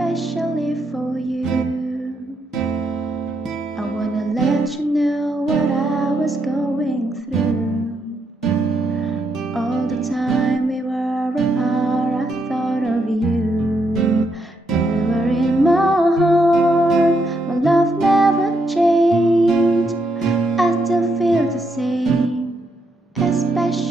especially for you.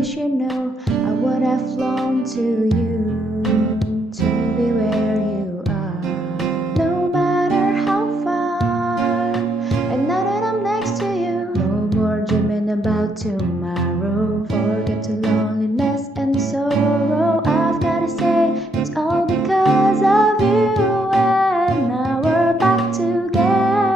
wish you know I would have flown to you.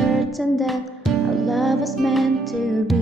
certain that our love was meant to be.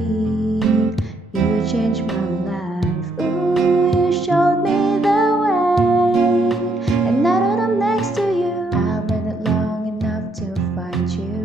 You changed my life. Ooh, you showed me the way. And now that I'm next to you, I've waited long enough to find you.